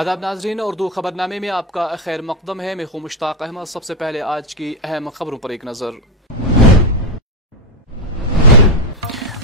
آداب ناظرین، اردو خبر نامے میں آپ کا خیر مقدم ہے۔ میں خوں مشتاق احمد، سب سے پہلے آج کی اہم خبروں پر ایک نظر۔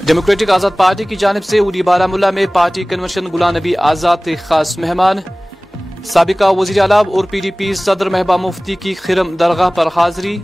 ڈیموکریٹک آزاد پارٹی کی جانب سے اوڈی بارہ ملا میں پارٹی کنونشن غلام نبی آزاد خاص مہمان۔ سابقہ وزیر اعلیٰ اور پی ڈی پی صدر محبہ مفتی کی خرم درگاہ پر حاضری۔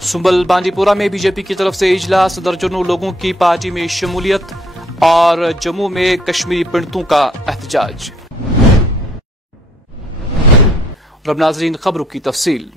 سنبل بانڈی پورہ میں بی جے پی کی طرف سے اجلاس، درجنوں لوگوں کی پارٹی میں شمولیت اور جموں میں کشمیری پنڈتوں کا احتجاج۔ رب ناظرین، خبروں کی تفصیل۔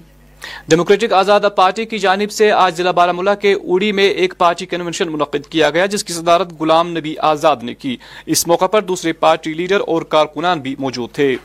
ڈیموکریٹک آزاد پارٹی کی جانب سے آج ضلع بارہ ملا کے اوڑی میں ایک پارٹی کنونشن منعقد کیا گیا، جس کی صدارت غلام نبی آزاد نے کی۔ اس موقع پر دوسرے پارٹی لیڈر اور کارکنان بھی موجود تھے۔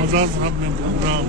آزاد صاحب نے پروگرام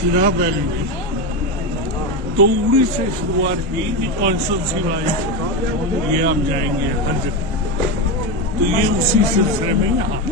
چناب ویلی میں۔ تو اڑی سے شروعات کی کہ کانسٹنسی وائز یہ آپ جائیں گے ہر جگہ۔ تو یہ اسی سلسلے میں یہاں۔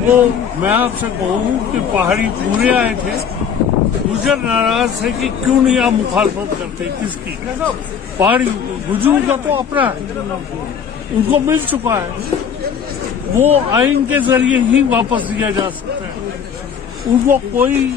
وہ میں آپ سے کہوں کہ پہاڑی پورے آئے تھے۔ گجر ناراض ہے کہ کیوں نہیں آپ مخالفت کرتے؟ کس کی؟ پہاڑی گجروں کا تو اپنا ہے۔ ان کو مل چکا ہے۔ وہ آئین کے ذریعے ہی واپس دیا جا سکتا ہے۔ ان کو کوئی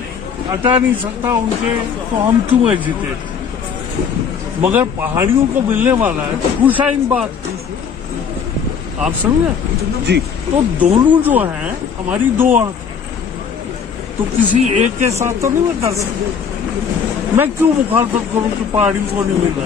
ہٹا نہیں سکتا۔ ان کے تو ہم کیوں ایجیتے مگر پہاڑیوں کو ملنے والا ہے۔ خوش آئین بات۔ آپ سمجھے جی۔ تو دونوں جو ہیں ہماری دو آنکھ تو کسی ایک کے ساتھ تو نہیں میں کر سکتا میں کیوں مخالفت کروں کہ پہاڑیوں کو نہیں مل رہا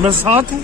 میں ساتھ ہوں۔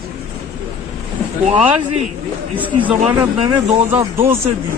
وہ آج ہی اس کی ضمانت میں نے دو ہزار دو سے دی۔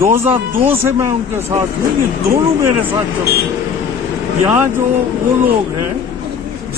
دو ہزار دو سے میں ان کے ساتھ ہوں یہ دونوں میرے ساتھ چلتے ہیں یہاں جو وہ لوگ ہیں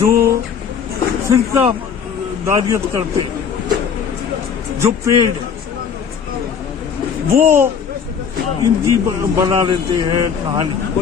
جو فرقہ داریت کرتے ہیں۔ جو پیڑ وہ ان کی بنا لیتے ہیں کہانی۔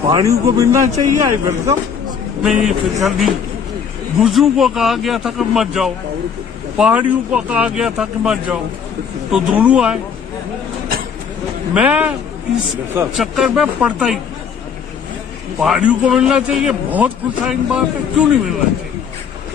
پہاڑیوں کو ملنا چاہیے آئی ویلکم میں یہ فکر نہیں۔ گجروں کو کہا گیا تھا کہ مت جاؤ۔ پہاڑیوں کو کہا گیا تھا کہ مت جاؤ۔ تو دونوں آئے۔ میں اس چکر میں پڑتا ہی۔ پہاڑیوں کو ملنا چاہیے، بہت خوش آئین بات ہے، کیوں نہیں ملنا چاہیے؟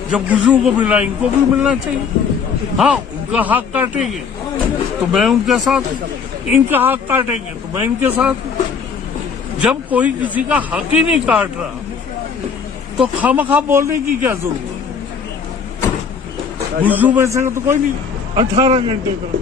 جب گجروں کو ملا، ان کو بھی ملنا چاہیے۔ ہاں ان کا حق کاٹیں گے۔ تو میں ان کے ساتھ، ان کا حق کاٹیں گے۔ تو میں ان کے ساتھ۔ جب کوئی کسی کا حق ہی نہیں کاٹ رہا، تو خامخواہ بولنے کی کیا ضرورت گجروں میں سے تو کوئی نہیں، اٹھارہ گھنٹے کا۔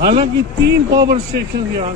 حالانکہ تین پاور اسٹیشن یہاں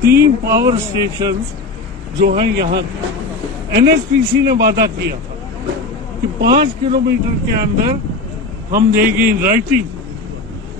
تین پاور اسٹیشن جو ہیں یہاں این ایس پی سی نے وعدہ کیا تھا کہ پانچ کلومیٹر کے اندر ہم دیں گے رائٹنگ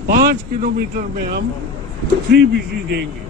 پانچ کلومیٹر میں ہم فری بجلی دیں گے۔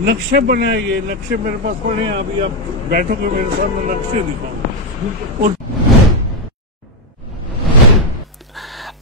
نقشے بنائیں گے۔ نقشے میرے پاس پڑے ہیں، ابھی آپ بیٹھو گے میرے سامنے نقشے دکھاؤں اور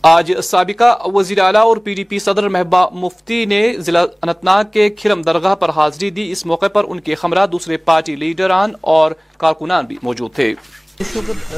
آج سابقہ وزیر اعلیٰ اور پی ڈی پی صدر محبہ مفتی نے ضلع انتناگ کے کھرم درگاہ پر حاضری دی۔ اس موقع پر ان کے خمرہ، دوسرے پارٹی لیڈران اور کارکنان بھی موجود تھے۔ اس وقت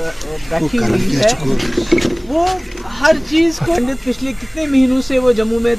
بیٹھی ہوئی ہے۔ وہ ہر چیز کو پچھلے کتنے مہینوں سے وہ جموں میں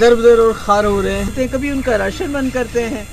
در بدر اور خار ہو رہے ہیں۔ کبھی ان کا راشن بند کرتے ہیں۔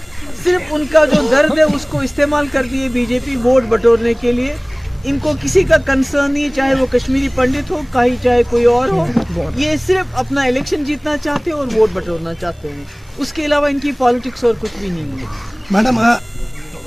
صرف ان کا جو درد ہے اس کو استعمال کر دیے بی جے پی ووٹ بٹورنے کے لیے۔ ان کو کسی کا کنسرن نہیں چاہے وہ کشمیری پنڈت ہو کہیں چاہے کوئی اور ہو۔ یہ صرف اپنا الیکشن جیتنا چاہتے ہیں اور ووٹ بٹورنا چاہتے ہیں۔ اس کے علاوہ ان کی پالیٹکس اور کچھ بھی نہیں ہے۔ میڈم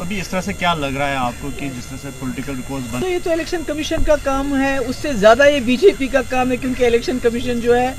ابھی اس طرح سے کیا لگ رہا ہے آپ کو کہ جس طرح سے پولیٹیکل ریکارڈ بن یہ تو الیکشن کمیشن کا کام ہے، اس سے زیادہ یہ بی جے پی کا کام ہے کیونکہ الیکشن کمیشن جو ہے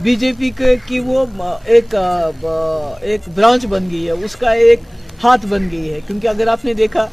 بی جے پی کی وہ ایک ایک برانچ بن گئی ہے، اس کا ایک ہاتھ بن گئی ہے۔ کیونکہ اگر آپ نے دیکھا،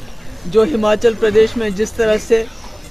جو ہماچل پردیش میں جس طرح سے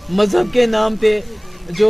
مذہب کے نام پہ جو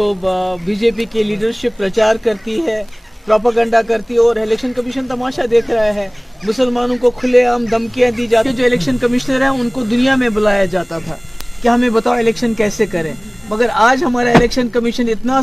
بی جے پی کی لیڈرشپ پرچار کرتی ہے پروپاگنڈا کرتی ہے اور الیکشن کمیشن تماشا دیکھ رہا ہے۔ مسلمانوں کو کھلے عام دھمکیاں دی جاتی جو الیکشن کمشنر ہیں، ان کو دنیا میں بلایا جاتا تھا۔ کہ ہمیں بتاؤ الیکشن کیسے کریں؟ مگر آج ہمارا الیکشن کمیشن اتنا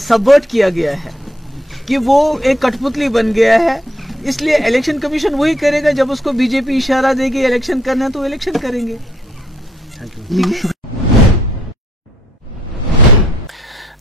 سبورٹ کیا گیا ہے کہ وہ ایک کٹ پتلی بن گیا ہے۔ اس لیے الیکشن کمیشن وہی کرے گا۔ جب اس کو بی جے پی اشارہ دے گی الیکشن کرنا ہے تو الیکشن کریں گے۔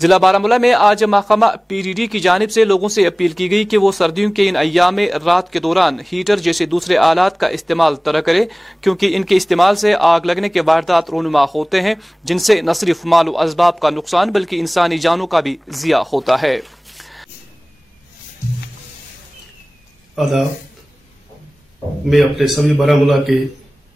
ضلع بارہ میں آج محکمہ پی ڈی ڈی کی جانب سے لوگوں سے اپیل کی گئی کہ وہ سردیوں کے ان ایام میں رات کے دوران ہیٹر جیسے دوسرے آلات کا استعمال طرح کرے، کیونکہ ان کے استعمال سے آگ لگنے کے واردات رونما ہوتے ہیں، جن سے نہ صرف مال و اسباب کا نقصان بلکہ انسانی جانوں کا بھی ضیاع ہوتا ہے۔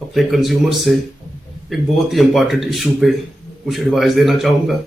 اپنے کنزیومر سے ایک بہت ہی امپورٹنٹ ایشو پہ کچھ ایڈوائز دینا چاہوں گا؟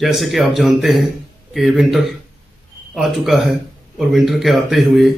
جیسے کہ آپ جانتے ہیں کہ ونٹر آ چکا ہے اور ونٹر کے آتے ہوئے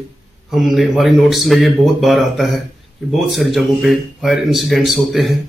ہم نے ہماری نوٹس میں یہ بہت بار آتا ہے کہ بہت ساری جگہوں پہ فائر انسیڈنٹس ہوتے ہیں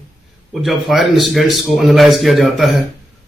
اور جب فائر انسیڈنٹس کو انالائز کیا جاتا ہے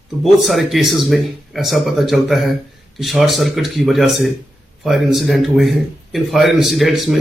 تو بہت سارے کیسز میں ایسا پتہ چلتا ہے کہ شارٹ سرکٹ کی وجہ سے فائر انسیڈنٹ ہوئے ہیں۔ ان فائر انسیڈنٹس میں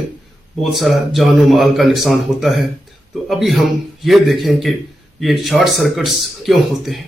بہت سارا جان و مال کا نقصان ہوتا ہے۔ تو ابھی ہم یہ دیکھیں کہ یہ شارٹ سرکٹس کیوں ہوتے ہیں؟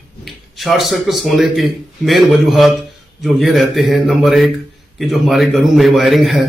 شارٹ سرکٹس ہونے کے مین وجوہات جو یہ رہتے ہیں، نمبر ایک کہ جو ہمارے گھروں میں وائرنگ ہے،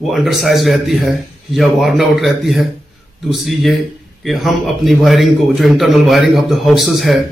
وہ انڈر سائز رہتی ہے یا وارن آؤٹ رہتی ہے۔ دوسری یہ کہ ہم اپنی وائرنگ کو، جو internal wiring of the houses ہے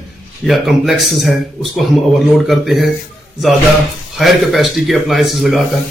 یا کمپلیکسز ہے، اس کو ہم اوور لوڈ کرتے ہیں، زیادہ ہائر کیپیسٹی کے اپلائنسز لگا کر،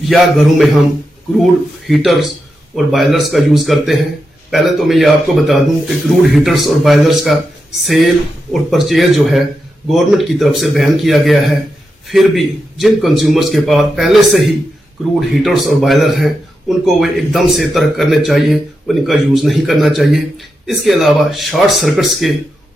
یا گھروں میں ہم کروڈ ہیٹرز اور بائلرز کا یوز کرتے ہیں۔ پہلے تو میں یہ آپ کو بتا دوں کہ کروڈ ہیٹرز اور بائلرز کا سیل اور پرچیز جو ہے گورنمنٹ کی طرف سے بین کیا گیا ہے۔ پھر بھی جن کنزیومرز کے پاس پہلے سے ہی کروڈ ہیٹرز اور بائلر ہیں، ان کو وہ ایک دم سے ترک کرنے چاہیے، ان کا یوز نہیں کرنا چاہیے۔ اس کے علاوہ شارٹ سرکٹس کے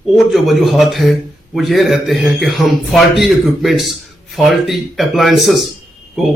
اور جو وجوہات ہیں، وہ یہ رہتے ہیں کہ ہم فالٹی اکوپمنٹس فالٹی اپلائنسز کو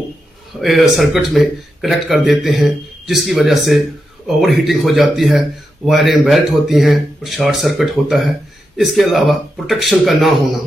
سرکٹ میں کنیکٹ کر دیتے ہیں، جس کی وجہ سے اوور ہیٹنگ ہو جاتی ہے، وائریں بیلٹ ہوتی ہیں اور شارٹ سرکٹ ہوتا ہے۔ اس کے علاوہ پروٹیکشن کا نہ ہونا۔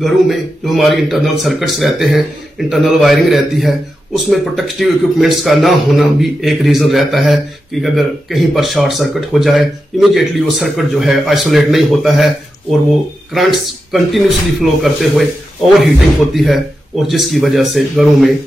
گھروں میں جو ہماری انٹرنل سرکٹس رہتے ہیں، انٹرنل وائرنگ رہتی ہے، اس میں پروٹیکٹیو اکوپمنٹس کا نہ ہونا بھی ایک ریزن رہتا ہے کہ اگر کہیں پر شارٹ سرکٹ ہو جائے امیڈیٹلی وہ سرکٹ جو ہے آئسولیٹ نہیں ہوتا ہے اور وہ کرنٹس کنٹینیوسلی فلو کرتے ہوئے اوور ہیٹنگ ہوتی ہے اور جس کی وجہ سے گھروں میں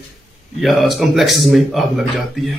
یا کمپلیکسز میں آگ لگ جاتی ہے۔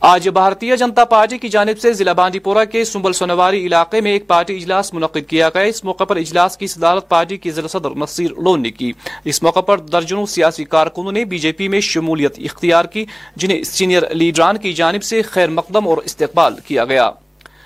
آج بھارتیہ جنتا پارٹی کی جانب سے ضلع بانڈی پورہ کے سنبل سنواری علاقے میں ایک پارٹی اجلاس منعقد کیا گیا۔ اس موقع پر اجلاس کی صدارت پارٹی کی ضلع صدر نصیر لون نے کی۔ اس موقع پر درجنوں سیاسی کارکنوں نے بی جے پی میں شمولیت اختیار کی، جنہیں سینئر لیڈران کی جانب سے خیر مقدم اور استقبال کیا گیا۔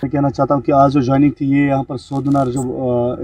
میں کہنا چاہتا ہوں کہ آج جو جوائننگ تھی، یہ یہاں پر سودنار جو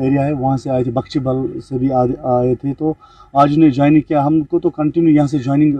ایریا ہے، وہاں سے آئے تھے، بخشی بل سے بھی آئے تھے۔ تو آج انہیں جوائننگ کیا، ہم کو تو کنٹینیو یہاں سے جوائننگ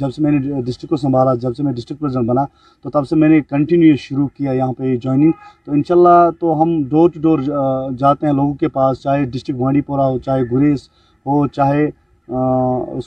جب سے میں نے ڈسٹرک کو سنبھالا، جب سے میں ڈسٹرک پریزیڈنٹ بنا، تو تب سے میں نے کنٹینیو شروع کیا یہاں پہ یہ جوائننگ تو انشاءاللہ تو ہم ڈور ٹو ڈور جاتے ہیں لوگوں کے پاس، چاہے ڈسٹرک بانڈی پورہ ہو، چاہے گریز ہو، چاہے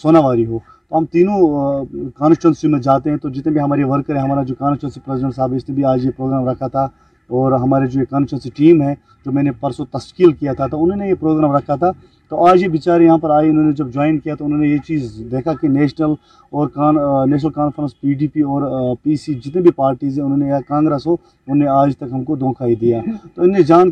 سوناواری ہو۔ تو ہم تینوں کانسٹیچنسی میں جاتے ہیں۔ تو جتنے بھی ہمارے ورکر ہیں، ہمارا جو کانسٹیچنسی پریزیڈنٹ صاحب اس نے بھی آج یہ پروگرام رکھا تھا اور ہمارے جو کانسٹیچنسی ٹیم ہے، جو میں نے پرسوں تشکیل کیا تھا، تو انہوں نے یہ پروگرام رکھا تھا۔ تو آج یہ بیچارے یہاں پر آئے، انہوں نے جب جوائن کیا تو انہوں نے یہ چیز دیکھا کہ نیشنل اور کان National Conference, P D P اور پی سی جتنے بھی پارٹیز ہیں، انہوں نے یا کانگریس ہو، انہوں نے آج تک ہم کو دھوکہ ہی دیا۔ تو انہوں نے جان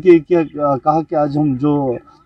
کے کیا کہا کہ آج ہم جو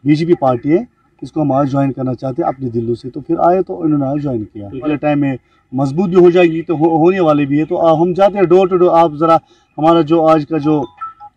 بی جے پی پارٹی ہے اس کو ہم آج جوائن کرنا چاہتے ہیں اپنے دلوں سے۔ تو پھر آئے تو انہوں نے آج جوائن کیا۔ اگلے ٹائم میں مضبوط بھی ہو جائے گی تو ہونے والے بھی ہے تو ہم جاتے ہیں ڈور ٹو ڈور آپ ذرا ہمارا جو آج کا جو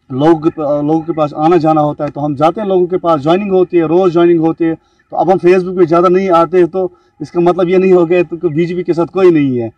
لوگ لوگوں کے پاس آنا جانا ہوتا ہے تو ہم جاتے ہیں۔ لوگوں کے پاس جوائننگ ہوتی ہے، روز جوائننگ ہوتی ہے۔ تو اب ہم فیس بک پہ زیادہ نہیں آتے تو اس کا مطلب یہ نہیں ہو گیا تو بی جے پی کے ساتھ کوئی نہیں ہے۔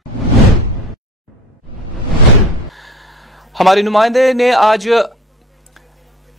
ہمارے نمائندے نے آج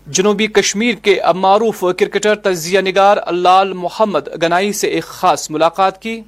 جنوبی کشمیر کے اب معروف کرکٹر تجزیہ نگار لال محمد گنائی سے ایک خاص ملاقات کی۔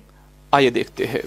آئیے دیکھتے ہیں۔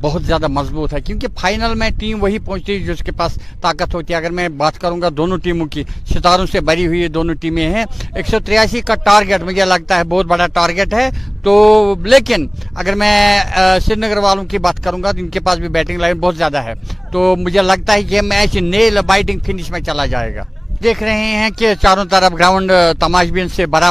بہت زیادہ مضبوط ہے، کیونکہ فائنل میں ٹیم وہی پہنچتی ہے جس کے پاس طاقت ہوتی ہے۔ اگر میں بات کروں گا دونوں ٹیموں کی، ستاروں سے بری ہوئی دونوں ٹیمیں ہیں۔ ایک سو تریاسی کا ٹارگٹ مجھے لگتا ہے، بہت بڑا ٹارگٹ ہے۔ تو لیکن اگر میں سری نگر والوں کی بات کروں گا، تو ان کے پاس بھی بیٹنگ لائن بہت زیادہ ہے۔ تو مجھے لگتا ہے کہ میچ نیل بائٹنگ فنش میں چلا جائے گا۔ دیکھ رہے ہیں کہ چاروں طرف گراؤنڈ تماش بین سے بھرا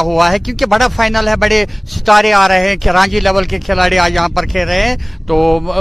ہوا ہے، کیونکہ بڑا فائنل ہے، بڑے ستارے آ رہے ہیں کہ رانجی لیول کے کھلاڑی آج یہاں پر کھیل رہے ہیں۔ تو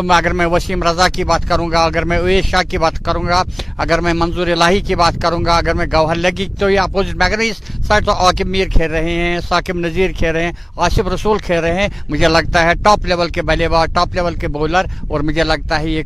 اگر میں وسیم رضا کی بات کروں گا، اگر میں اویش شاہ کی بات کروں گا، اگر میں منظور الہی کی بات کروں گا، اگر میں گوہر لگی، تو یہ اپوزٹ میں اگر اس سائڈ تو عاقب میر کھیل رہے ہیں، ثاقب نذیر کھیل رہے ہیں آصف رسول کھیل رہے ہیں۔ مجھے لگتا ہے ٹاپ لیول کے بلے باز ٹاپ لیول کے بولر اور مجھے لگتا ہے یہ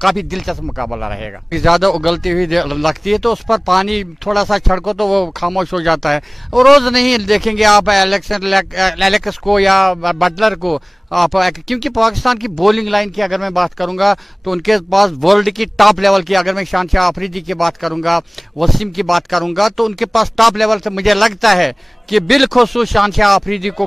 کافی دلچسپ مقابلہ رہے گا۔ زیادہ اگلتی ہوئی لگتی ہے تو اس پر پانی تھوڑا سا چھڑکو تو وہ خاموش ہو جاتا ہے۔ روز نہیں دیکھیں گے آپ الیکسن الیکس کو یا بٹلر کو۔ آپ کیونکہ پاکستان کی بولنگ لائن کی اگر میں بات کروں گا تو ان کے پاس ورلڈ کی ٹاپ لیول کی اگر میں شان شاہ آفریدی کی بات کروں گا، وسیم کی بات کروں گا، تو ان کے پاس ٹاپ لیول سے مجھے لگتا ہے کہ بالخصوص شان شاہ آفریدی کو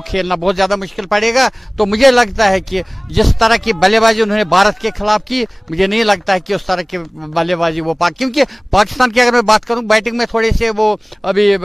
کھیلنا بہت زیادہ مشکل پڑے گا۔ تو مجھے لگتا ہے کہ جس طرح کی بلے بازی انہوں نے بھارت کے خلاف کی، مجھے نہیں لگتا ہے کہ اس طرح کی بلے بازی وہ پاک کیونکہ پاکستان کی اگر میں بات کروں بیٹنگ میں میں تھوڑے سے وہ ابھی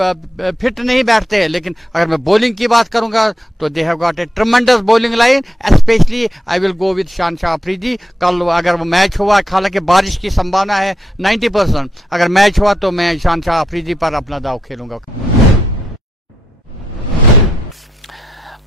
فٹ نہیں بیٹھتے ہیں، لیکن اگر میں بولنگ کی بات کروں گا تو they have got a tremendous bowling line specially I will go with Shaheen Shah Afridi کل اگر وہ میچ ہوا، حالانکہ بارش کی سمبھاونا ہے نائنٹی پرسینٹ اگر میچ ہوا تو میں شان شاہ آفریدی پر اپنا داؤ کھیلوں گا۔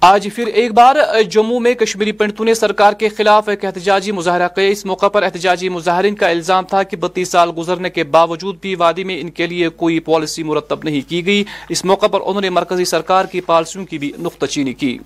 آج پھر ایک بار جموں میں کشمیری پنڈتوں نے سرکار کے خلاف ایک احتجاجی مظاہرہ کیا اس موقع پر احتجاجی مظاہرین کا الزام تھا کہ بتیس سال گزرنے کے باوجود بھی وادی میں ان کے لیے کوئی پالیسی مرتب نہیں کی گئی۔ اس موقع پر انہوں نے مرکزی سرکار کی پالیسیوں کی بھی نقطہ چینی کی۔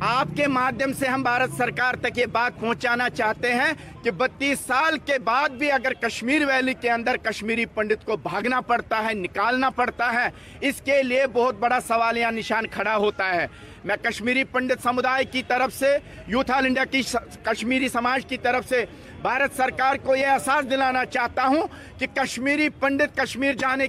آپ کے مادم سے ہم بھارت سرکار تک یہ بات پہنچانا چاہتے ہیں کہ بتیس سال کے بعد بھی اگر کشمیر ویلی کے اندر کشمیری پنڈت کو بھاگنا پڑتا ہے، نکالنا پڑتا ہے، اس کے لیے بہت بڑا سوال یا نشان کھڑا ہوتا ہے۔ میں کشمیری پنڈت سمدائے کی طرف سے، یوتھ آل انڈیا کی کشمیری سماج کی طرف سے بھارت سرکار کو یہ احساس دلانا چاہتا ہوں کہ کشمیری پنڈت کشمیر جانے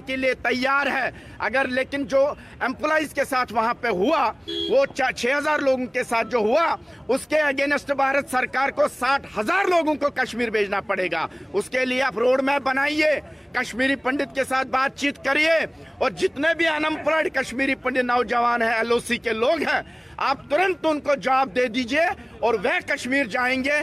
کے لیے تیار ہے۔ اگر لیکن جو امپلائیز کے ساتھ وہاں پہ ہوا، وہ چھ ہزار لوگوں کے ساتھ جو ہوا، اس کے اگینسٹ بھارت سرکار کو ساٹھ ہزار لوگوں کو کشمیر بھیجنا پڑے گا۔ اس کے لیے آپ روڈ میپ بنائیے۔ کشمیری پنڈت کے ساتھ بات چیت کریے اور جتنے بھی انمپلائڈ کشمیری پنڈت نوجوان ہیں ایل او سی کے لوگ ہیں، آپ ترنت ان کو جواب دے دیجیے اور وہ کشمیر جائیں گے۔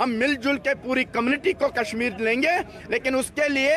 ہم مل جل کے پوری کمیونٹی کو کشمیر لیں گے۔ لیکن اس کے لیے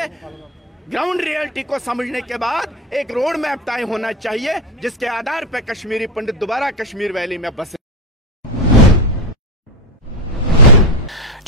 گراؤنڈ ریئلٹی کو سمجھنے کے بعد ایک روڈ میپ طے ہونا چاہیے، جس کے آدھار پہ کشمیری پنڈت دوبارہ کشمیر ویلی میں بسے۔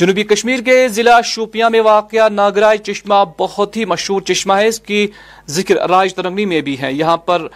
جنوبی کشمیر کے ضلع شوپیاں میں واقع ناگرائے چشمہ بہت ہی مشہور چشمہ ہے۔ اس کی ذکر راج ترنگنی میں بھی ہے۔ یہاں پر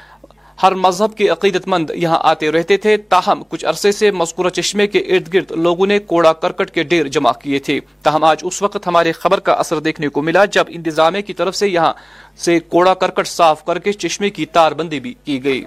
ہر مذہب کے عقیدت مند یہاں آتے رہتے تھے۔ تاہم، کچھ عرصے سے مذکورہ چشمے کے ارد گرد لوگوں نے کوڑا کرکٹ کے ڈیر جمع کیے تھے۔ تاہم، آج اس وقت ہمارے خبر کا اثر دیکھنے کو ملا جب انتظامیہ کی طرف سے یہاں سے کوڑا کرکٹ صاف کر کے چشمے کی تار بندی بھی کی گئی۔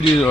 جی،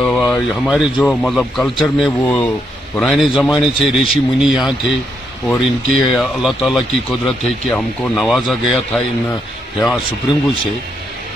ہمارے جو مطلب کلچر میں وہ پرانے زمانے سے ریشی منی یہاں تھے۔ اور ان کی اللہ تعالیٰ کی قدرت ہے کہ ہم کو نوازا گیا تھا ان سپریم سپرنگل سے،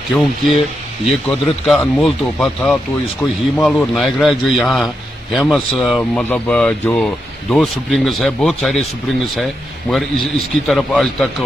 کیونکہ یہ قدرت کا انمول تحفہ تھا، تو اس کو ہیمال اور نائگرا جو یہاں فیمس مطلب جو دو سپرنگس ہے بہت سارے سپرنگس ہیں مگر اس, اس کی طرف آج تک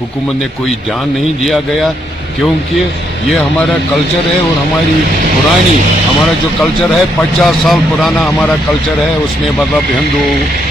حکومت نے کوئی دھیان نہیں دیا گیا کیونکہ یہ ہمارا کلچر ہے اور ہماری پرانی ہمارا جو کلچر ہے پچاس سال پرانا ہمارا کلچر ہے اس میں مطلب ہندو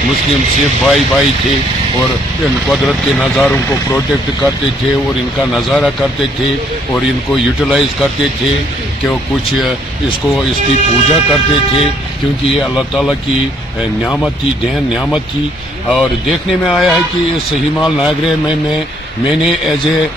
مسلم سکھ بھائی بھائی تھے اور ان قدرت کے نظاروں کو پروٹیکٹ کرتے تھے اور ان کا نظارہ کرتے تھے اور ان کو یوٹیلائز کرتے تھے۔ تو کچھ اس کو اس کی پوجا کرتے تھے، کیونکہ یہ اللہ تعالیٰ کی نعمت تھی، دین نعمت تھی۔ اور دیکھنے میں آیا ہے کہ اس ہمال ناگرے میں میں میں نے ایز اے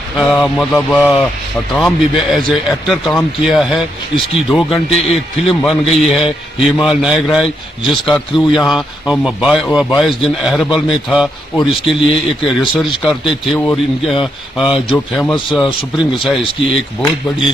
مطلب کام بھی ایز اے ایکٹر کام کیا ہے۔ اس کی دو گھنٹے ایک فلم بن گئی ہے، ہیمال نائک رائے، جس کا کرو یہاں بائیس دن اہربل میں تھا اور اس کے لیے ایک ریسرچ کرتے تھے اور ان جو فیمس سپرنگس ہے، اس کی ایک بہت بڑی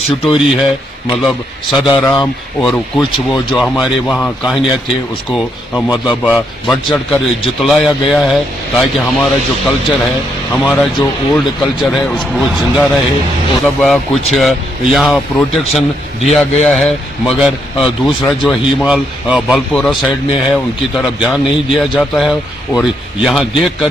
سٹوری ہے۔ مطلب سدا رام اور کچھ وہ جو ہمارے وہاں کہانیاں تھیں اس کو مطلب بڑھ چڑھ کر جتلایا گیا ہے تاکہ ہمارا جو کلچر ہے، ہم ہمارا جو اولڈ کلچر ہے، اس کو زندہ رہے۔ مطلب کچھ یہاں پروٹیکشن دیا گیا ہے، مگر دوسرا جو ہیمال بلپورا سائڈ میں ہے، ان کی طرف دھیان نہیں دیا جاتا ہے۔ اور یہاں دیکھ کر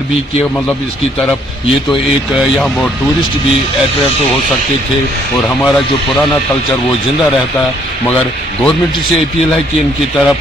بھی کہ مطلب اس کی طرف یہ تو ایک یہاں بہت ٹورسٹ بھی اٹریکٹ ہو سکتے تھے۔ اور ہمارا جو پرانا کلچر وہ زندہ رہتا ہے۔ مگر گورنمنٹ سے اپیل ہے کہ ان کی طرف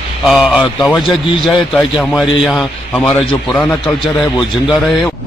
توجہ دی جائے تاکہ ہمارے یہاں، ہمارا جو پرانا کلچر ہے وہ زندہ رہے۔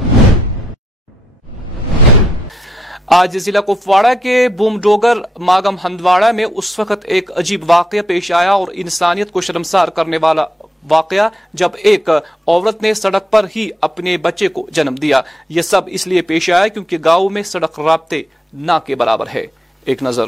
آج ضلع کپواڑہ کے بوم ڈوگر ماگم ہندواڑہ میں اس وقت ایک عجیب واقعہ پیش آیا اور انسانیت کو شرمسار کرنے والا واقعہ جب ایک عورت نے سڑک پر ہی اپنے بچے کو جنم دیا۔ یہ سب اس لیے پیش آیا کیونکہ گاؤں میں سڑک رابطے نہ کے برابر ہے۔ ایک نظر۔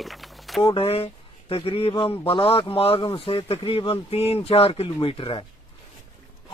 روڈ ہے، تقریباً بلاک ماگم سے تقریباً تین چار کلومیٹر ہے۔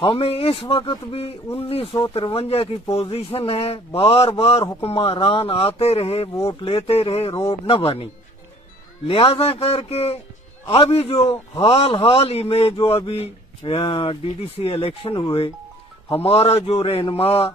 ہمیں اس وقت بھی انیس سو ترونجا کی پوزیشن ہے۔ بار بار حکمران آتے رہے، ووٹ لیتے رہے، روڈ نہ بنی۔ لہذا کر کے ابھی جو حال حال ہی میں جو ابھی ڈی ڈی سی الیکشن ہوئے، ہمارا جو رہنما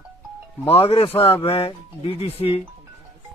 ماگرے صاحب ہے ڈی ڈی سی،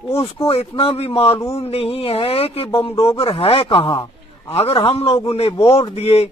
اس کو اتنا بھی معلوم نہیں ہے کہ بم ڈوگر ہے کہاں۔ اگر ہم لوگوں نے ووٹ دیے،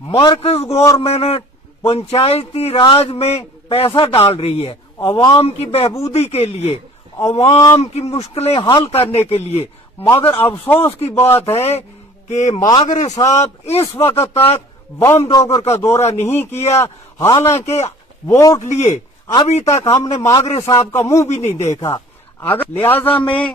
مرکز گورنمنٹ پنچایتی راج میں پیسہ ڈال رہی ہے عوام کی بہبودی کے لیے، عوام کی مشکلیں حل کرنے کے لیے۔ مگر افسوس کی بات ہے کہ ماگرے صاحب اس وقت تک بم ڈوگر کا دورہ نہیں کیا، حالانکہ ووٹ لیے۔ ابھی تک ہم نے ماگرے صاحب کا منہ بھی نہیں دیکھا۔ اگر لہذا میں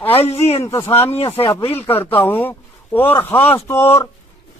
ایل جی انتظامیہ سے اپیل کرتا ہوں اور خاص طور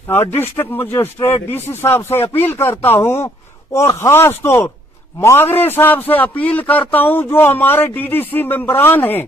ڈسٹرکٹ مجسٹریٹ ڈی سی صاحب سے اپیل کرتا ہوں اور خاص طور ماغرے صاحب سے اپیل کرتا ہوں جو ہمارے ڈی ڈی سی ممبران ہیں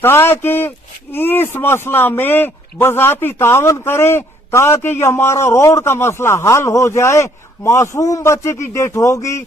تاکہ اس مسئلہ میں بذاتی تعاون کریں تاکہ یہ ہمارا روڈ کا مسئلہ حل ہو جائے۔ معصوم بچے کی ڈیتھ ہوگی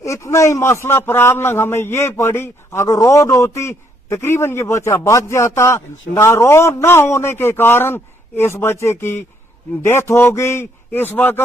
اتنا ہی مسئلہ پرابلم ہمیں یہ پڑی۔ اگر روڈ ہوتی تقریباً یہ بچہ بچ جاتا۔ نہ روڈ نہ ہونے کے کارن اس بچے کی ڈیتھ ہو گئی۔ اس وقت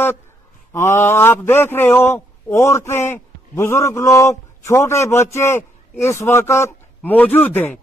آپ دیکھ رہے ہو، عورتیں، بزرگ لوگ، چھوٹے بچے اس وقت موجود ہیں۔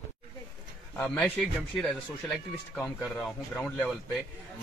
میں Sheikh Jamshed as a social activist کام کر رہا ہوں گراؤنڈ لیول پہ۔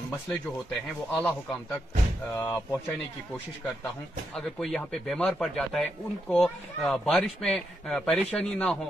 مسئلے جو ہوتے ہیں وہ اعلیٰ حکام تک پہنچانے کی کوشش کرتا ہوں۔ اگر کوئی یہاں پہ بیمار پڑ جاتا ہے، ان کو بارش میں پریشانی نہ ہو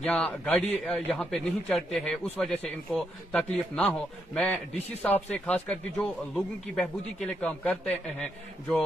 یا گاڑی یہاں پہ نہیں چڑھتے ہیں، اس وجہ سے ان کو تکلیف نہ ہو۔ میں ڈی سی صاحب سے خاص کر کے جو لوگوں کی بہبودی کے لیے کام کرتے ہیں، جو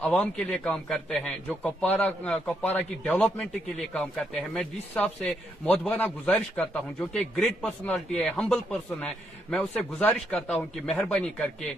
عوام کے لیے کام کرتے ہیں، جو کپارا کپوارا کی ڈیولپمنٹ کے لیے کام کرتے ہیں، میں ڈی سی صاحب سے مودبانہ گزارش کرتا ہوں، جو کہ گریٹ پرسنالٹی ہے ہمبل پرسن ہے میں اس سے گزارش کرتا ہوں کہ مہربانی کر کے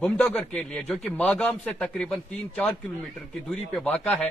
بمڈگر کے لیے، جو کہ ماگام سے تقریباً تین چار کلومیٹر کی دوری پہ واقع ہے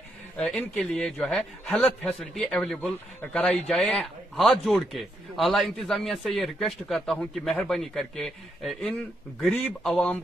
ان کے لیے جو ہے ہیلتھ فیسلٹی اویلیبل کرائی جائے، ہاتھ جوڑ کے۔ اعلیٰ انتظامیہ سے یہ ریکویسٹ کرتا ہوں کہ مہربانی کر کے ان غریب عوام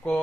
کو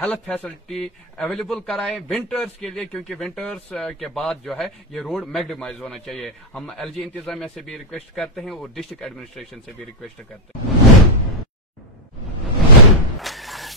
ہیلتھ فیسلٹی اویلیبل کرائیں ونٹرز کے لیے، کیونکہ ونٹرز کے بعد جو ہے یہ روڈ میگنیمائز ہونا چاہیے۔ ہم ایل جی انتظامیہ سے بھی ریکویسٹ کرتے ہیں اور ڈسٹرکٹ ایڈمنسٹریشن سے بھی ریکویسٹ کرتے ہیں۔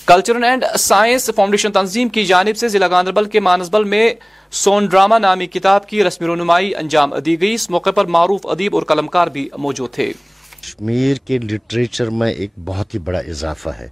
کلچرل اینڈ سائنس فاؤنڈیشن تنظیم کی جانب سے ضلع گاندربل کے مانسبل میں سون ڈراما نامی کتاب کی رسم رونمائی انجام دی گئی۔ اس موقع پر معروف ادیب اور قلمکار بھی موجود تھے۔ کشمیر کے لٹریچر میں ایک بہت ہی بڑا اضافہ ہے۔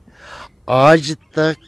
آج تک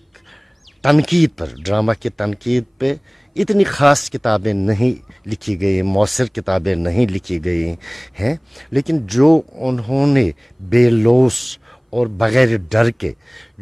تنقید پر، ڈرامہ کی تنقید پہ اتنی خاص کتابیں نہیں لکھی گئی مؤثر کتابیں نہیں لکھی گئی ہیں۔ لیکن جو انہوں نے بے لوس اور بغیر ڈر کے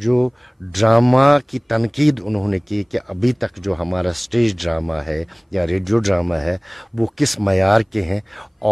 جو ڈرامہ کی تنقید انہوں نے کی کہ ابھی تک جو ہمارا سٹیج ڈرامہ ہے یا ریڈیو ڈرامہ ہے، وہ کس معیار کے ہیں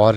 اور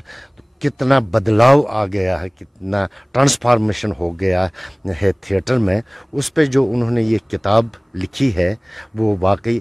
کتنا بدلاؤ آ گیا ہے، کتنا ٹرانسفارمیشن ہو گیا ہے تھیٹر میں، اس پہ جو انہوں نے یہ کتاب لکھی ہے، وہ واقعی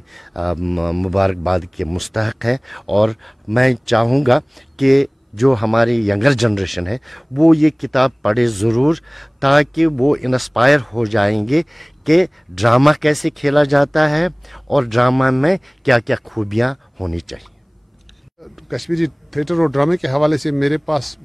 مبارکباد کے مستحق ہے اور میں چاہوں گا کہ جو ہماری ینگر جنریشن ہے، وہ یہ کتاب پڑھے ضرور تاکہ وہ انسپائر ہو جائیں گے کہ ڈرامہ کیسے کھیلا جاتا ہے اور ڈرامہ میں کیا کیا خوبیاں ہونی چاہیے۔ کشمیری جی، تھیٹر اور ڈرامے کے حوالے سے میرے پاس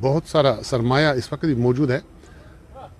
بہت سارا سرمایہ اس وقت بھی موجود ہے۔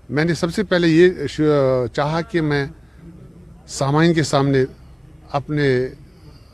میں نے سب سے پہلے یہ چاہا کہ میں سامعین کے سامنے، اپنے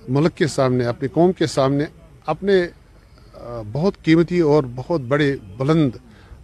ملک کے سامنے، اپنی قوم کے سامنے، اپنے بہت قیمتی اور بہت بڑے بلند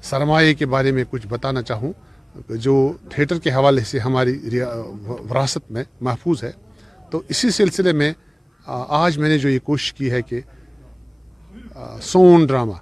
سرمایہ کے بارے میں کچھ بتانا چاہوں، جو تھیٹر کے حوالے سے ہماری وراثت میں محفوظ ہے۔ تو اسی سلسلے میں آج میں نے جو یہ کوشش کی ہے کہ سون ڈرامہ،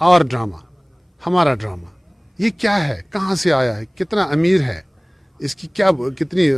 آر ڈرامہ، ہمارا ڈرامہ، یہ کیا ہے؟ کہاں سے آیا ہے؟ کتنا امیر ہے؟ اس کی کیا کتنی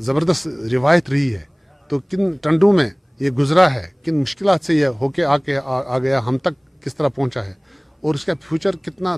زبردست روایت رہی ہے؟ تو کن ٹنڈوں میں یہ گزرا ہے کن مشکلات سے یہ ہو کے آ کے آ گیا ہم تک کس طرح پہنچا ہے؟ اور اس کا فیوچر کتنا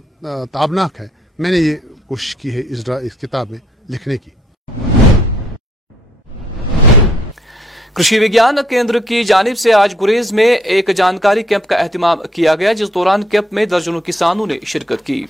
تابناک ہے؟ میں نے یہ کوشش کی ہے اس, اس کتاب میں لکھنے کی۔ کرشی وگیان کیندر کی جانب سے آج گریز میں ایک جانکاری کیمپ کا اہتمام کیا گیا جس دوران کیمپ میں درجنوں کسانوں نے شرکت کی۔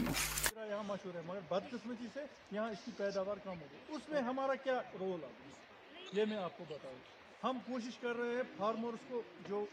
بدقسمتی سے یہاں اس کی پیداوار کم ہو گئی۔ اس میں ہمارا کیا رول ہے؟ یہ میں آپ کو بتاؤں۔ ہم کوشش کر رہے ہیں فارمرز کو جو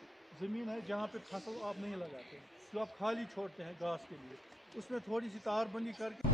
زمین ہے جہاں پہ فصل آپ نہیں لگاتے جو آپ خالی چھوڑتے ہیں گھاس کے لیے۔ اس میں تھوڑی سی تار بندی کر کے۔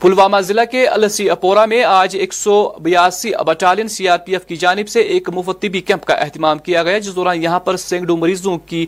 پلوامہ ضلع کے السی اپورا میں آج ایک سو بیاسی battalion C R P F کی جانب سے ایک مفت طبی کیمپ کا اہتمام کیا گیا جس دوران یہاں پر سینکڑوں مریضوں کی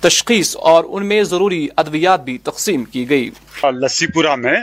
تشخیص اور ان میں ضروری ادویات بھی تقسیم کی گئی۔ لسی پورا میں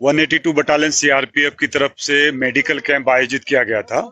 one eighty two battalion C R P F کی طرف سے میڈیکل کیمپ آیوجت کیا گیا تھا۔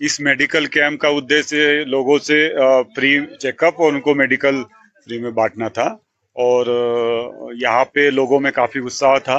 اس میڈیکل کیمپ کا ادیہ لوگوں سے فری چیک اپ اور ان کو میڈیکل فری میں بانٹنا تھا۔ اور یہاں پہ لوگوں میں کافی غصہ تھا۔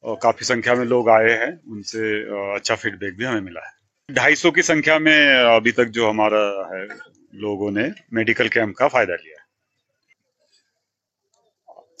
اور کافی سنکھیا میں لوگ آئے ہیں۔ ان سے اچھا فیڈ بیک بھی ہمیں ملا ہے۔ ڈھائی سو کی سنکھیا میں ابھی تک جو ہمارا ہے، لوگوں نے میڈیکل کیمپ کا فائدہ لیا۔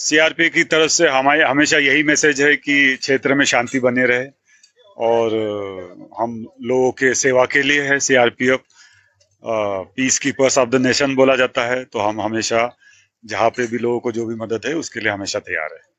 سی آر پی کی طرف سے ہمارے ہمیشہ یہی میسج ہے کہ چھیتر میں شانتی بنے رہے اور ہم لوگوں کے سیوا کے لیے ہے C R P F peace keepers of the nation بولا جاتا ہے تو ہم ہمیشہ جہاں پہ بھی لوگوں کو جو بھی مدد ہے اس کے لیے ہمیشہ تیار ہے۔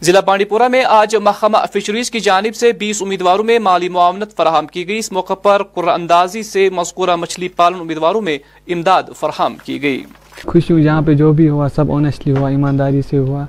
ضلع بانڈی پورہ میں آج محکمہ فشریز کی جانب سے بیس امیدواروں میں مالی معاونت فراہم کی گئی۔ اس موقع پر قرآن اندازی سے مذکورہ مچھلی پالن امیدواروں میں امداد فراہم کی گئی۔ خوشی ہوئی جہاں پہ جو بھی ہوا سب آنیسٹلی ہوا ایمانداری سے ہوا۔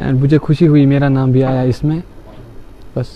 مجھے خوشی ہوئی میرا نام بھی آیا اس میں۔ بس۔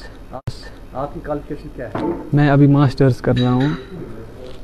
آپ کی کوالیفکیشن کیا ہے؟ میں ابھی ماسٹرز کر رہا ہوں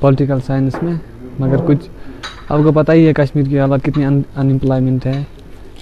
پولیٹیکل سائنس میں مگر کچھ آپ کو پتہ ہی ہے کشمیر کی حالت کتنی ان امپلائمنٹ ہے۔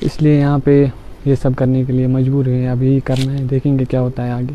اس لیے یہاں پہ یہ سب کرنے کے لیے مجبور ہے اب یہی کرنا ہے دیکھیں گے کیا ہوتا ہے آگے۔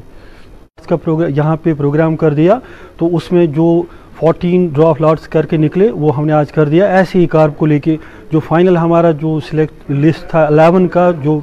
اس کا پروگرام یہاں پہ پروگرام کر دیا تو اس میں جو فورٹین ڈراف لاٹس کر کے نکلے وہ ہم نے آج کر دیا۔ ایسے ہی کارپ کو لے کے جو فائنل ہمارا جو سلیکٹ لسٹ تھا الیون کا جو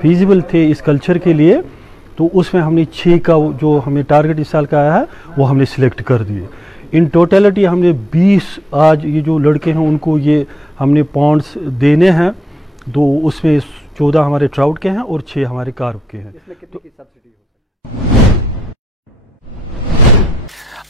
فیزیبل تھے اس کلچر کے لیے تو اس میں ہم نے چھ کا جو ہمیں ٹارگٹ اس سال کا آیا ہے وہ ہم نے سلیکٹ کر دیے۔ ان ٹوٹیلٹی ہم نے بیس آج یہ جو لڑکے ہیں ان کو یہ ہم نے پونڈس دینے ہیں۔ تو اس میں چودہ ہمارے ٹراؤٹ کے ہیں اور چھ ہمارے کارپ کے ہیں۔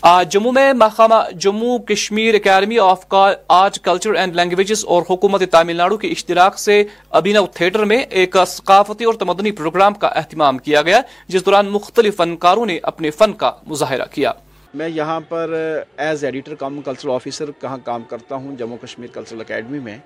آج جموں میں محکمہ Jammu Kashmir Academy of Art, Culture and Languages اور حکومت تامل ناڈو کے اشتراک سے ابینو تھیٹر میں ایک ثقافتی اور تمدنی پروگرام کا اہتمام کیا گیا، جس دوران مختلف فنکاروں نے اپنے فن کا مظاہرہ کیا۔ میں یہاں پر ایز ایڈیٹر کام کلچرل آفیسر کہاں کام کرتا ہوں، جموں کشمیر کلچرل اکیڈمی میں۔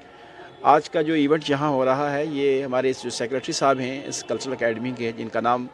آج کا جو ایونٹ یہاں ہو رہا ہے، یہ ہمارے جو سیکرٹری صاحب ہیں اس کلچرل اکیڈمی کے، جن کا نام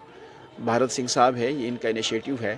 بھارت سنگھ صاحب ہے، یہ ان کا انیشیٹو ہے۔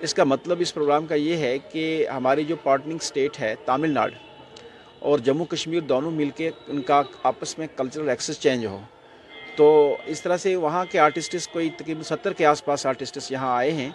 اس کا مطلب اس پروگرام کا یہ ہے کہ ہماری جو پارٹننگ سٹیٹ ہے تامل ناڈ اور جموں کشمیر دونوں مل کے ان کا آپس میں کلچرل ایکسس چینج ہو۔ تو اس طرح سے وہاں کے آرٹسٹس کوئی تقریباً ستر کے آس پاس آرٹسٹس یہاں آئے ہیں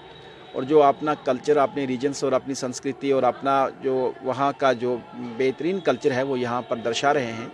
اور جو اپنا کلچر اپنے ریجنس اور اپنی سنسکرتی اور اپنا جو وہاں کا جو بہترین کلچر ہے وہ یہاں پر درشا رہے ہیں۔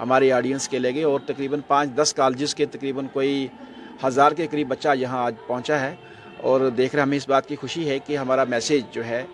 ہمارے آڈینس کے لگے اور تقریباً پانچ دس کالجز کے تقریباً کوئی ہزار کے قریب بچہ یہاں آج پہنچا ہے۔ اور دیکھ رہے ہمیں اس بات کی خوشی ہے کہ ہمارا میسیج جو ہے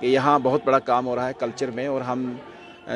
کہ یہاں بہت بڑا کام ہو رہا ہے کلچر میں، اور ہم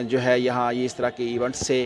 جو ہے یہاں یہ اس طرح کے ایونٹ سے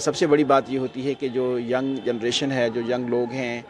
سب سے بڑی بات یہ ہوتی ہے کہ جو ینگ جنریشن ہے، جو ینگ لوگ ہیں،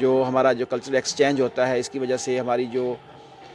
جو ہمارا جو کلچر ایکسچینج ہوتا ہے، اس کی وجہ سے ہماری جو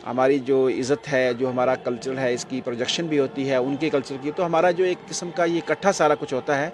ہماری جو عزت ہے، جو ہمارا کلچر ہے، اس کی پروجیکشن بھی ہوتی ہے ان کے کلچر کی۔ تو ہمارا جو ایک قسم کا یہ اکٹھا سارا کچھ ہوتا ہے،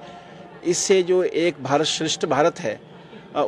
اس سے جو ایک بھارت شرشٹھ بھارت ہے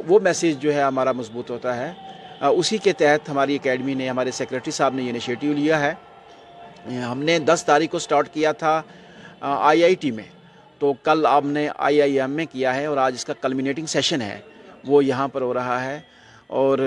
وہ میسیج جو ہے ہمارا مضبوط ہوتا ہے۔ اسی کے تحت ہماری اکیڈمی نے، ہمارے سیکرٹری صاحب نے یہ انیشیٹو لیا ہے۔ ہم نے دس تاریخ کو سٹارٹ کیا تھا آئی آئی ٹی میں۔ تو کل آپ نے آئی آئی ایم میں کیا ہے اور آج اس کا کلمینیٹنگ سیشن ہے۔ وہ یہاں پر ہو رہا ہے۔ اور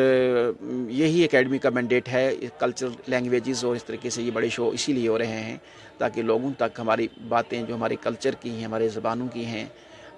یہی اکیڈمی کا مینڈیٹ ہے۔ کلچر لینگویجز اور اس طریقے سے یہ بڑے شو اسی لیے ہو رہے ہیں تاکہ لوگوں تک ہماری باتیں جو ہمارے کلچر کی ہیں، ہمارے زبانوں کی ہیں،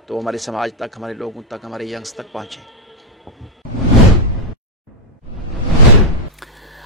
تو ہمارے سماج تک، ہمارے لوگوں تک، ہمارے ینگس تک پہنچیں۔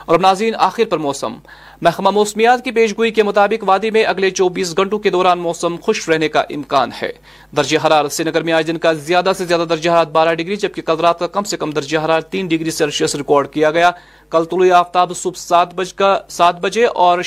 اور اب ناظرین، آخر پر موسم۔ محکمہ موسمیات کی پیشگوئی کے مطابق وادی میں اگلے چوبیس گھنٹوں کے دوران موسم خوش رہنے کا امکان ہے۔ درجہ حرارت سری نگر میں آج دن کا زیادہ سے زیادہ درجہ حرارت بارہ ڈگری، جبکہ کل رات کا کم سے کم درجہ حرارت تین ڈگری سیلسیس ریکارڈ کیا گیا۔ کل طلوع آفتاب صبح سات بج کا سات بجے اور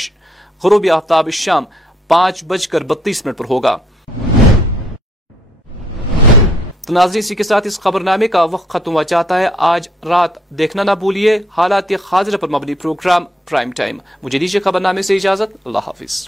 غروبی آفتاب شام پانچ بج کر بتیس منٹ پر ہوگا۔ تو ناظرین اسی کے ساتھ اس خبر نامے کا وقت ختم ہوا چاہتا ہے۔ آج رات دیکھنا نہ بھولیے، حالات خاضر پر مبنی پروگرام پرائم ٹائم۔ مجھے دیجیے خبر نامے سے اجازت۔ اللہ حافظ۔